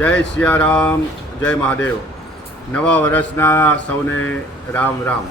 જય સિયારામ, જય મહાદેવ. નવા વર્ષના સૌને રામ રામ.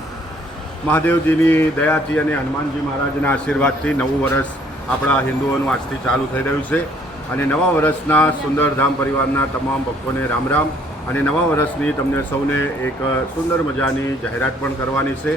મહાદેવજીની દયાથી અને હનુમાનજી મહારાજના આશીર્વાદથી નવું વર્ષ આપણા હિન્દુઓનું આજથી ચાલુ થઈ રહ્યું છે અને નવા વર્ષના સુંદર ધામ પરિવારના તમામ ભક્તોને રામ રામ અને નવા વર્ષની તમને સૌને એક સુંદર મજાની જાહેરાત પણ કરવાની છે.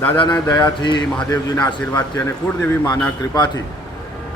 દાદાના દયાથી મહાદેવજીના આશીર્વાદથી અને કુળદેવી માના કૃપાથી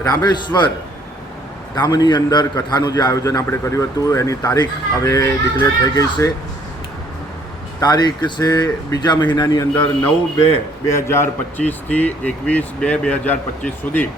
રામેશ્વર ધામની અંદર કથાનું જે આયોજન આપણે કર્યું હતું, એની તારીખ હવે ડિક્લેર થઈ ગઈ છે. તારીખ છે બીજા મહિનાની અંદર નવ બે બે હજાર પચીસથી એકવીસ બે બે હજાર પચીસ સુધી,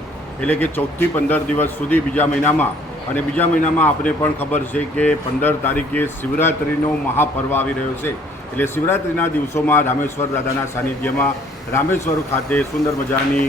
એટલે કે ચૌદથી પંદર દિવસ સુધી બીજા મહિનામાં. અને બીજા મહિનામાં આપણે પણ ખબર છે કે પંદર તારીખે શિવરાત્રિનો મહાપર્વ આવી રહ્યો છે. એટલે શિવરાત્રિના દિવસોમાં રામેશ્વર દાદાના સાનિધ્યમાં રામેશ્વર ખાતે સુંદર મજાની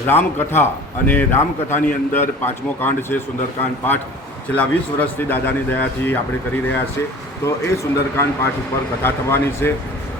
રામકથા અને રામકથાની અંદર પાંચમો કાંડ છે, સુંદરકાંડ પાઠ. છેલ્લા વીસ વર્ષથી દાદાની દયાથી આપણે કરી રહ્યા છીએ. તો એ સુંદરકાંડ પાઠ ઉપર કથા થવાની છે.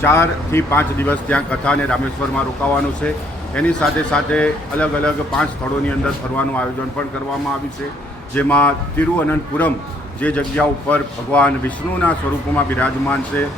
ચારથી પાંચ દિવસ ત્યાં કથાને રામેશ્વરમાં રોકાવાનું છે. એની સાથે સાથે અલગ અલગ પાંચ સ્થળોની અંદર ફરવાનું આયોજન પણ કરવામાં આવ્યું છે. જેમાં તિરુઅનંતપુરમ જે જગ્યા ઉપર ભગવાન વિષ્ણુના સ્વરૂપમાં બિરાજમાન છે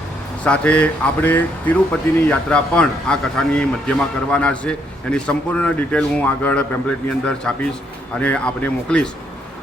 સાથે આપણે તિરુપતિની યાત્રા પણ આ કથાની મધ્યમાં કરવાના છે. એની સંપૂર્ણ ડિટેલ હું આગળ પેમ્પલેટની અંદર છાપીશ અને આપને મોકલીશ.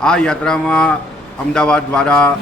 આ યાત્રામાં અમદાવાદ દ્વારા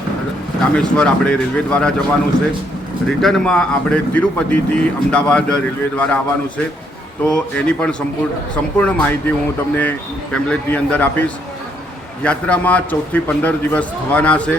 રામેશ્વર આપણે રેલવે દ્વારા જવાનું છે. રિટર્નમાં આપણે તિરુપતિથી અમદાવાદ રેલવે દ્વારા આવવાનું છે. તો એની પણ સંપૂર્ણ સંપૂર્ણ માહિતી હું તમને પેમ્પલેટની અંદર આપીશ. યાત્રામાં ચૌદથી પંદર દિવસ થવાના છે.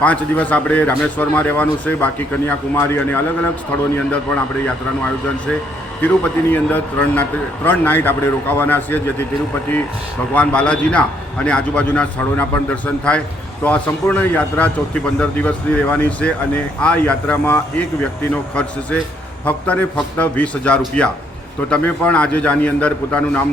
પાંચ દિવસ આપણે રામેશ્વરમાં રહેવાનું છે, બાકી કન્યાકુમારી અને અલગ અલગ સ્થળોની અંદર પણ આપણે યાત્રાનું આયોજન છે. તિરુપતિની અંદર ત્રણ ત્રણ નાઇટ આપણે રોકાવાના છીએ, જેથી તિરુપતિ ભગવાન બાલાજીના અને આજુબાજુના સ્થળોના પણ દર્શન થાય. તો આ સંપૂર્ણ યાત્રા ચોથી પંદર દિવસની રહેવાની છે અને આ યાત્રામાં એક વ્યક્તિનો ખર્ચ છે ફક્ત ને ફક્ત વીસ હજાર રૂપિયા. તો તમે પણ આજે જ આની અંદર પોતાનું નામ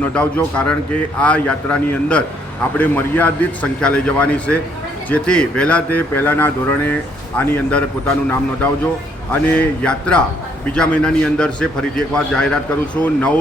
નોંધાવજો, કારણ કે આ યાત્રાની અંદર આપણે મર્યાદિત સંખ્યા લઈ જવાની છે. જેથી વહેલા તે પહેલાંના ધોરણે આની અંદર પોતાનું નામ નોંધાવજો અને યાત્રા બીજા મહિનાની અંદર છે, ફરીથી એકવાર જાહેરાત કરું છું. નવ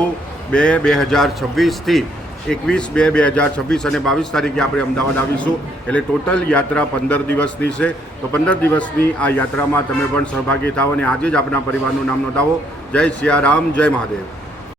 બે બે હજાર છવ્વીસથી એકવીસ બે બે હજાર છવ્વીસ અને બાવીસ તારીખે આપણે અમદાવાદ આવીશું. એટલે ટોટલ યાત્રા પંદર દિવસની છે. તો પંદર દિવસની આ યાત્રામાં તમે પણ સહભાગી થાઓ અને આજે જ આપણા પરિવારનું નામ નોંધાવો. જય સિયારામ, જય મહાદેવ.